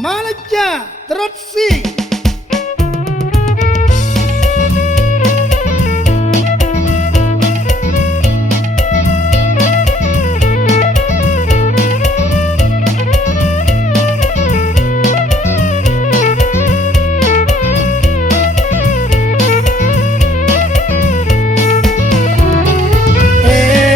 Μάλλον! Τρότσι!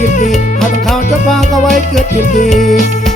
ยินดี มาต้องข่าวจะพาก็ไว้เกิดยินดี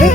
រឿ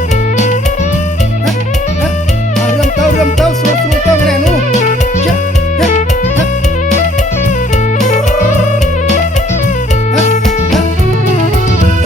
ងទៅរឿងទៅស្រួលស្រួលទៅនេះនោះចា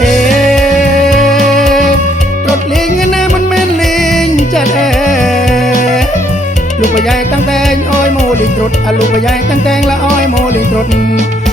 អេត្រត់លេងណាមិនមែនលេងចាត់អេលោកបាយតាំងតែងអយមកលេងត្រត់អាលោកបាយតាំងតែងលអយមកលេងត្រត់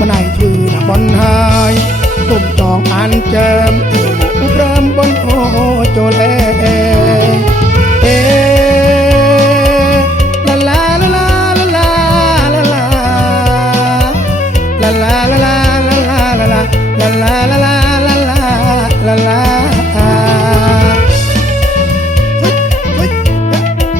មិនឯងធ្វើណាបនហើយគុំចងអានចើម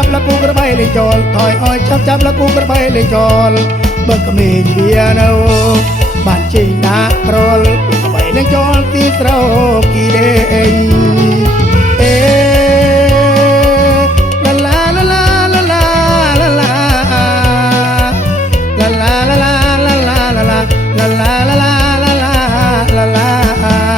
ចាប់លកូនក្របីលេងចូលថយអោយចាប់ចាប់លកូនក្របីលេងចូលបើក្មេងវានៅបានជិះដាក់ប្រលបីលេងចូលទីស្រោគីដេញ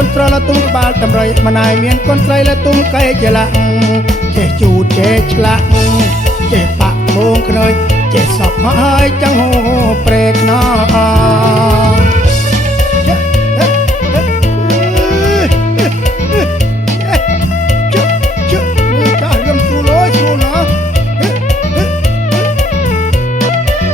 កូនស្រលទុំក្បាលតម្រុយម៉ណៃមានកូនស្រីលទុំកែចលាក់ចេះជូតចេះឆ្លាក់ចេះបាក់មងខ្នើយចេះសពហើយចង់ហូប្រេកណោ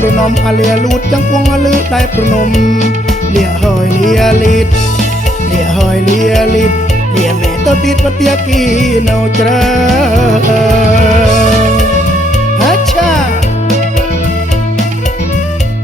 ប្រនំអលាលូតចាំងគង់អលឺដៃប្រនំលាហើយលាលីតលាហើយលាលីតលាមេតទីតបទាគីនៅច្រើហាឆា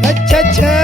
ហាឆាឆា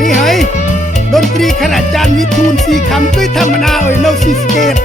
នេះហើយดนตรีขณะจานวิทูลสีคำด้วยธรรมนาอ่อยเล่าซีสเกต